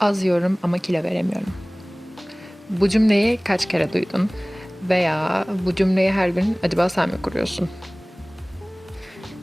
Az yiyorum ama kilo veremiyorum. Bu cümleyi kaç kere duydun? Veya bu cümleyi her gün acaba sen mi kuruyorsun?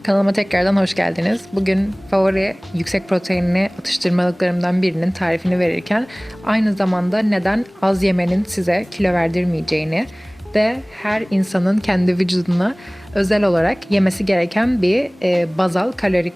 Kanalıma tekrardan hoş geldiniz. Bugün favori yüksek proteinli atıştırmalıklarımdan birinin tarifini verirken aynı zamanda neden az yemenin size kilo verdirmeyeceğini ve her insanın kendi vücuduna özel olarak yemesi gereken bir e, bazal kalorik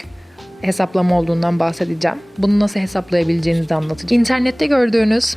hesaplama olduğundan bahsedeceğim. Bunu nasıl hesaplayabileceğinizi de anlatacağım. İnternette gördüğünüz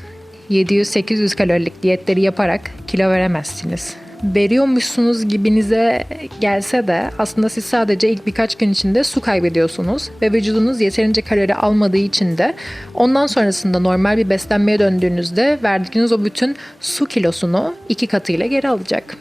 700-800 kalorilik diyetleri yaparak kilo veremezsiniz. Veriyormuşsunuz gibinize gelse de aslında siz sadece ilk birkaç gün içinde su kaybediyorsunuz ve vücudunuz yeterince kalori almadığı için de ondan sonrasında normal bir beslenmeye döndüğünüzde verdiğiniz o bütün su kilosunu iki katıyla geri alacak.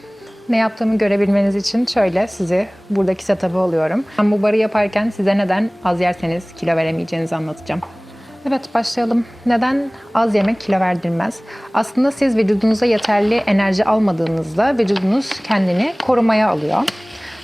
Ne yaptığımı görebilmeniz için şöyle sizi buradaki setup'ı alıyorum. Ben bu barı yaparken size neden az yerseniz kilo veremeyeceğinizi anlatacağım. Evet başlayalım. Neden az yemek kilo verdirmez? Aslında siz vücudunuza yeterli enerji almadığınızda vücudunuz kendini korumaya alıyor.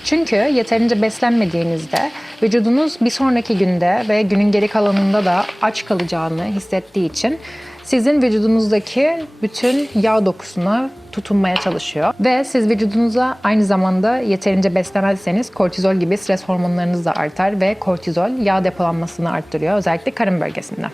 Çünkü yeterince beslenmediğinizde vücudunuz bir sonraki günde ve günün geri kalanında da aç kalacağını hissettiği için sizin vücudunuzdaki bütün yağ dokusuna tutunmaya çalışıyor. Ve siz vücudunuza aynı zamanda yeterince beslemezseniz kortizol gibi stres hormonlarınız da artar ve kortizol yağ depolanmasını arttırıyor özellikle karın bölgesinde.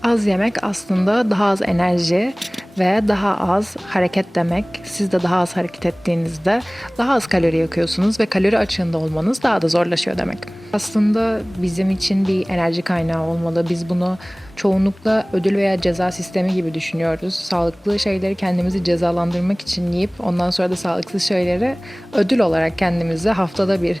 Az yemek aslında daha az enerji ve daha az hareket demek. Siz de daha az hareket ettiğinizde daha az kalori yakıyorsunuz ve kalori açığında olmanız daha da zorlaşıyor demek. Aslında bizim için bir enerji kaynağı olmalı. Biz bunu çoğunlukla ödül veya ceza sistemi gibi düşünüyoruz. Sağlıklı şeyleri kendimizi cezalandırmak için yiyip ondan sonra da sağlıksız şeyleri ödül olarak kendimize haftada bir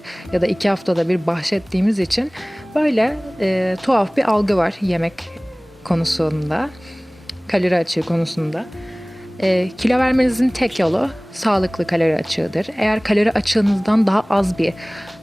ya da iki haftada bir bahşettiğimiz için böyle e, tuhaf bir algı var yemek konusunda, kalori açığı konusunda. E, kilo vermenizin tek yolu sağlıklı kalori açığıdır. Eğer kalori açığınızdan daha az bir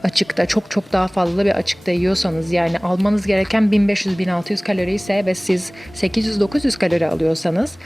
açıkta, çok çok daha fazla bir açıkta yiyorsanız yani almanız gereken 1500-1600 kalori ise ve siz 800-900 kalori alıyorsanız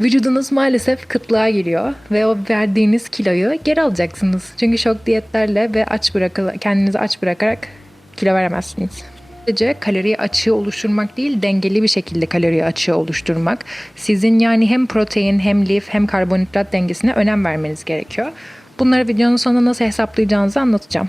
vücudunuz maalesef kıtlığa giriyor ve o verdiğiniz kiloyu geri alacaksınız. Çünkü şok diyetlerle ve aç bırakıl kendinizi aç bırakarak kilo veremezsiniz. Sadece kalori açığı oluşturmak değil, dengeli bir şekilde kalori açığı oluşturmak. Sizin yani hem protein hem lif hem karbonhidrat dengesine önem vermeniz gerekiyor. Bunları videonun sonunda nasıl hesaplayacağınızı anlatacağım.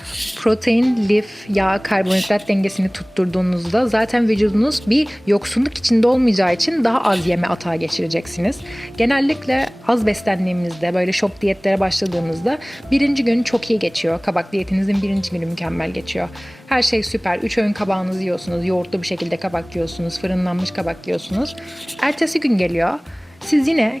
Protein, lif, yağ, karbonhidrat dengesini tutturduğunuzda zaten vücudunuz bir yoksunluk içinde olmayacağı için daha az yeme atağı geçireceksiniz. Genellikle az beslendiğimizde böyle şok diyetlere başladığımızda birinci gün çok iyi geçiyor. Kabak diyetinizin birinci günü mükemmel geçiyor. Her şey süper. Üç öğün kabağınızı yiyorsunuz. Yoğurtlu bir şekilde kabak yiyorsunuz. Fırınlanmış kabak yiyorsunuz. Ertesi gün geliyor. Siz yine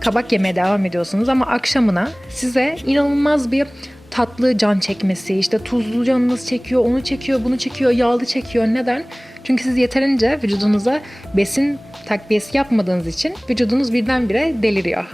kabak yemeye devam ediyorsunuz ama akşamına size inanılmaz bir tatlı can çekmesi, işte tuzlu canınız çekiyor, onu çekiyor, bunu çekiyor, yağlı çekiyor. Neden? Çünkü siz yeterince vücudunuza besin takviyesi yapmadığınız için vücudunuz birdenbire deliriyor.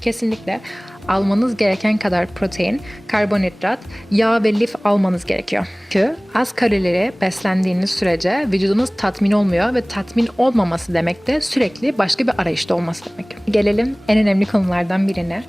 Kesinlikle almanız gereken kadar protein, karbonhidrat, yağ ve lif almanız gerekiyor. Çünkü az kalorileri beslendiğiniz sürece vücudunuz tatmin olmuyor ve tatmin olmaması demek de sürekli başka bir arayışta olması demek. Gelelim en önemli konulardan birine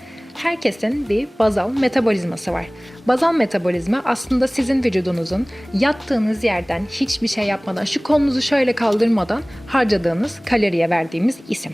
herkesin bir bazal metabolizması var. Bazal metabolizma aslında sizin vücudunuzun yattığınız yerden hiçbir şey yapmadan, şu kolunuzu şöyle kaldırmadan harcadığınız kaloriye verdiğimiz isim.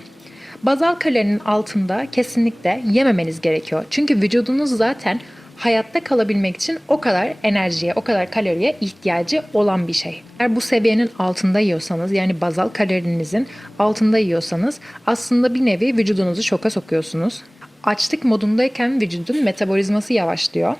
Bazal kalorinin altında kesinlikle yememeniz gerekiyor. Çünkü vücudunuz zaten hayatta kalabilmek için o kadar enerjiye, o kadar kaloriye ihtiyacı olan bir şey. Eğer bu seviyenin altında yiyorsanız yani bazal kalorinizin altında yiyorsanız aslında bir nevi vücudunuzu şoka sokuyorsunuz. Açlık modundayken vücudun metabolizması yavaşlıyor.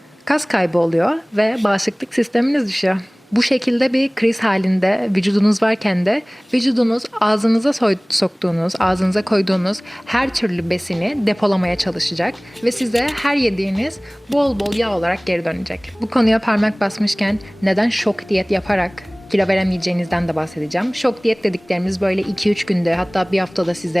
Kas kaybı oluyor ve bağışıklık sisteminiz düşüyor. Bu şekilde bir kriz halinde vücudunuz varken de vücudunuz ağzınıza soktuğunuz, ağzınıza koyduğunuz her türlü besini depolamaya çalışacak ve size her yediğiniz bol bol yağ olarak geri dönecek. Bu konuya parmak basmışken neden şok diyet yaparak kilo veremeyeceğinizden de bahsedeceğim. Şok diyet dediklerimiz böyle 2-3 günde hatta bir haftada size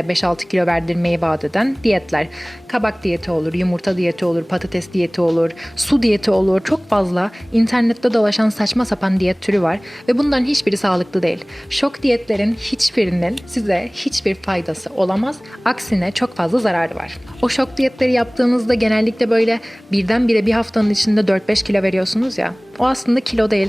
5-6 kilo verdirmeyi vaat eden diyetler. Kabak diyeti olur, yumurta diyeti olur, patates diyeti olur, su diyeti olur. Çok fazla internette dolaşan saçma sapan diyet türü var ve bunların hiçbiri sağlıklı değil. Şok diyetlerin hiçbirinin size hiçbir faydası olamaz. Aksine çok fazla zararı var. O şok diyetleri yaptığınızda genellikle böyle birdenbire bir haftanın içinde 4-5 kilo veriyorsunuz ya. O aslında kilo değil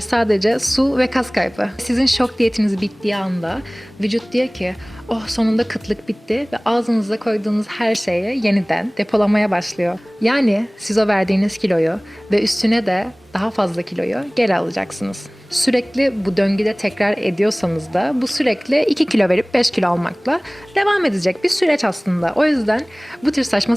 sadece su ve kas kaybı. Sizin şok diyetiniz bittiği anda vücut diyor ki oh sonunda kıtlık bitti ve ağzınıza koyduğunuz her şeyi yeniden depolamaya başlıyor. Yani siz o verdiğiniz kiloyu ve üstüne de daha fazla kiloyu geri alacaksınız. Sürekli bu döngüde tekrar ediyorsanız da bu sürekli 2 kilo verip 5 kilo almakla devam edecek bir süreç aslında. O yüzden bu tür saçma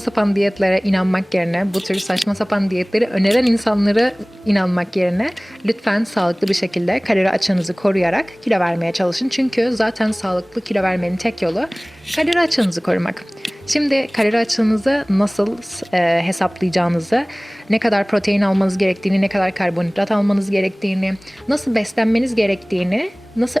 sapan diyetlere inanmak yerine, bu tür saçma sapan diyetleri öneren insanlara inanmak yerine lütfen sağlıklı bir şekilde kalori açığınızı koruyarak kilo vermeye çalışın. Çünkü zaten sağlıklı kilo vermenin tek yolu kalori açığınızı korumak. Şimdi kalori açığınızı nasıl e, hesaplayacağınızı, ne kadar protein almanız gerektiğini, ne kadar karbonhidrat almanız gerektiğini, nasıl beslenmeniz gerektiğini, nasıl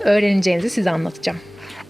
öğreneceğinizi size anlatacağım.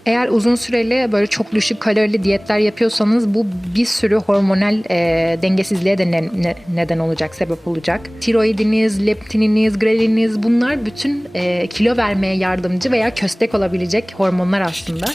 Eğer uzun süreli böyle çok düşük kalorili diyetler yapıyorsanız bu bir sürü hormonal e, dengesizliğe de ne- ne- neden olacak, sebep olacak. Tiroidiniz, leptininiz, greliniz bunlar bütün e, kilo vermeye yardımcı veya köstek olabilecek hormonlar aslında.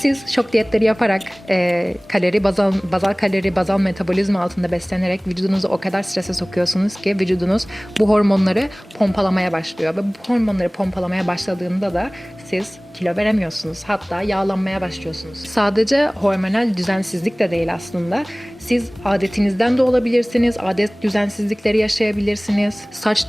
Siz şok diyetleri yaparak e, kalori, bazal, bazal kalori, bazal metabolizma altında beslenerek vücudunuzu o kadar strese sokuyorsunuz ki vücudunuz bu hormonları pompalamaya başlıyor. Ve bu hormonları pompalamaya başladığında da siz kilo veremiyorsunuz. Hatta yağlanmaya başlıyorsunuz. Sadece hormonal düzensizlik de değil aslında. Siz adetinizden de olabilirsiniz. Adet düzensizlikleri yaşayabilirsiniz. Saç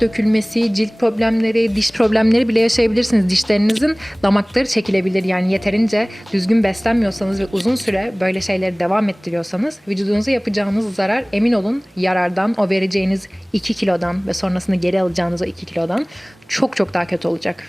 dökülmesi, cilt problemleri, diş problemleri bile yaşayabilirsiniz. Dişlerinizin damakları çekilebilir. Yani yeterince düzgün beslenmiyorsanız ve uzun süre böyle şeyleri devam ettiriyorsanız vücudunuza yapacağınız zarar emin olun yarardan o vereceğiniz 2 kilodan ve sonrasında geri alacağınız o 2 kilodan çok çok daha kötü olacak.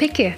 Peki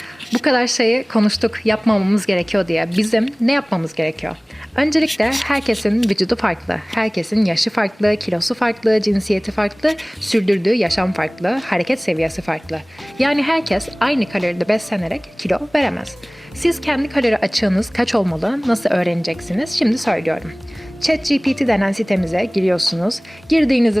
bu kadar şeyi konuştuk yapmamamız gerekiyor diye bizim ne yapmamız gerekiyor? Öncelikle herkesin vücudu farklı. Herkesin yaşı farklı, kilosu farklı, cinsiyeti farklı, sürdürdüğü yaşam farklı, hareket seviyesi farklı. Yani herkes aynı kaloride beslenerek kilo veremez. Siz kendi kalori açığınız kaç olmalı, nasıl öğreneceksiniz? Şimdi söylüyorum. ChatGPT denen sitemize giriyorsunuz. Girdiğinizde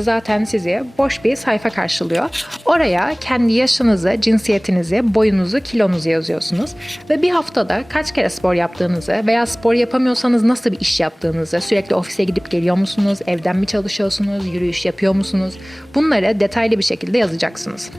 zaten sizi boş bir sayfa karşılıyor. Oraya kendi yaşınızı, cinsiyetinizi, boyunuzu, kilonuzu yazıyorsunuz. Ve bir haftada kaç kere spor yaptığınızı veya spor yapamıyorsanız nasıl bir iş yaptığınızı, sürekli ofise gidip geliyor musunuz, evden mi çalışıyorsunuz, yürüyüş yapıyor musunuz? Bunları detaylı bir şekilde yazacaksınız.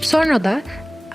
Sonra da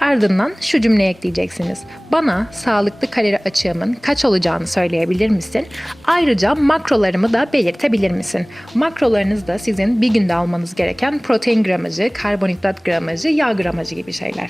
ardından şu cümleyi ekleyeceksiniz. Bana sağlıklı kalori açığımın kaç olacağını söyleyebilir misin? Ayrıca makrolarımı da belirtebilir misin? Makrolarınız da sizin bir günde almanız gereken protein gramajı, karbonhidrat gramajı, yağ gramajı gibi şeyler.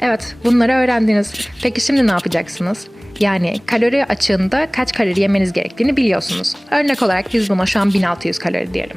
Evet, bunları öğrendiniz. Peki şimdi ne yapacaksınız? Yani kalori açığında kaç kalori yemeniz gerektiğini biliyorsunuz. Örnek olarak biz buna şu an 1600 kalori diyelim.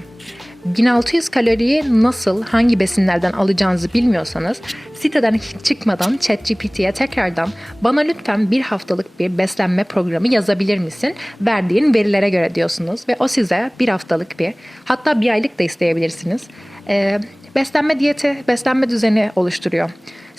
1600 kaloriyi nasıl, hangi besinlerden alacağınızı bilmiyorsanız siteden hiç çıkmadan ChatGPT'ye tekrardan bana lütfen bir haftalık bir beslenme programı yazabilir misin? Verdiğin verilere göre diyorsunuz ve o size bir haftalık bir hatta bir aylık da isteyebilirsiniz. Ee, beslenme diyeti, beslenme düzeni oluşturuyor.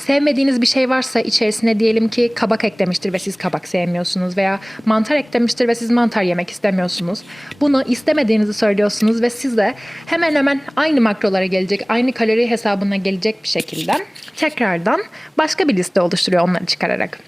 Sevmediğiniz bir şey varsa içerisine diyelim ki kabak eklemiştir ve siz kabak sevmiyorsunuz veya mantar eklemiştir ve siz mantar yemek istemiyorsunuz. Bunu istemediğinizi söylüyorsunuz ve size hemen hemen aynı makrolara gelecek, aynı kalori hesabına gelecek bir şekilde tekrardan başka bir liste oluşturuyor onları çıkararak.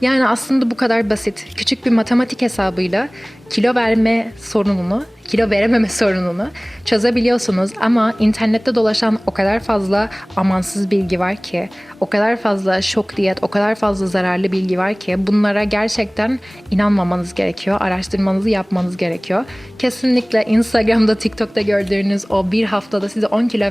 Yani aslında bu kadar basit. Küçük bir matematik hesabıyla kilo verme sorununu, kilo verememe sorununu çözebiliyorsunuz ama internette dolaşan o kadar fazla amansız bilgi var ki, o kadar fazla şok diyet, o kadar fazla zararlı bilgi var ki bunlara gerçekten inanmamanız gerekiyor. Araştırmanızı yapmanız gerekiyor. Kesinlikle Instagram'da, TikTok'ta gördüğünüz o bir haftada size 10 kilo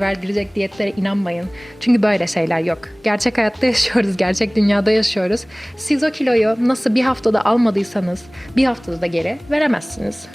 verdirecek diyetlere inanmayın. Çünkü böyle şeyler yok. Gerçek hayatta yaşıyoruz, gerçek dünyada yaşıyoruz. Siz o kiloyu nasıl bir haftada almadıysanız bir haftada da geri veremezsiniz.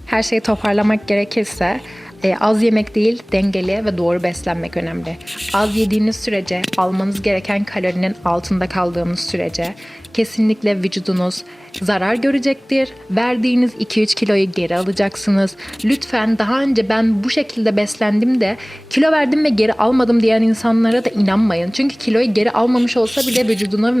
Her şeyi toparlamak gerekirse e, az yemek değil, dengeli ve doğru beslenmek önemli. Az yediğiniz sürece, almanız gereken kalorinin altında kaldığınız sürece kesinlikle vücudunuz zarar görecektir. Verdiğiniz 2-3 kiloyu geri alacaksınız. Lütfen daha önce ben bu şekilde beslendim de kilo verdim ve geri almadım diyen insanlara da inanmayın. Çünkü kiloyu geri almamış olsa bile vücuduna ve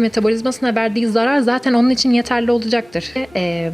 metabolizmasına verdiği zarar zaten onun için yeterli olacaktır. Eee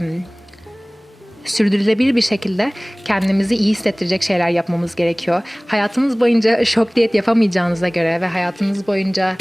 sürdürülebilir bir şekilde kendimizi iyi hissettirecek şeyler yapmamız gerekiyor. Hayatınız boyunca şok diyet yapamayacağınıza göre ve hayatınız boyunca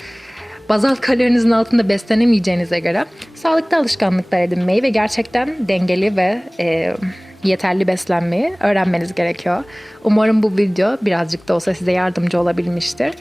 bazal kalorinizin altında beslenemeyeceğinize göre sağlıklı alışkanlıklar edinmeyi ve gerçekten dengeli ve e, yeterli beslenmeyi öğrenmeniz gerekiyor. Umarım bu video birazcık da olsa size yardımcı olabilmiştir.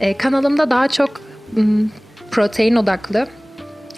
Ee, kanalımda daha çok protein odaklı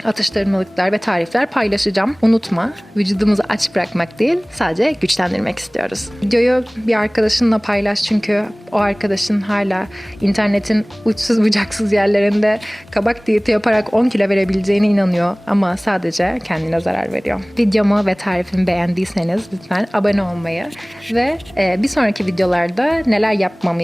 atıştırmalıklar ve tarifler paylaşacağım. Unutma, vücudumuzu aç bırakmak değil, sadece güçlendirmek istiyoruz. Videoyu bir arkadaşınla paylaş çünkü o arkadaşın hala internetin uçsuz bucaksız yerlerinde kabak diyeti yaparak 10 kilo verebileceğine inanıyor ama sadece kendine zarar veriyor. Videomu ve tarifimi beğendiyseniz lütfen abone olmayı ve e, bir sonraki videolarda neler yapmamı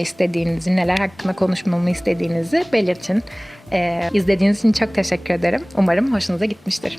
istediğinizi, neler hakkında konuşmamı istediğinizi belirtin. Ee, izlediğiniz için çok teşekkür ederim. Umarım hoşunuza gitmiştir.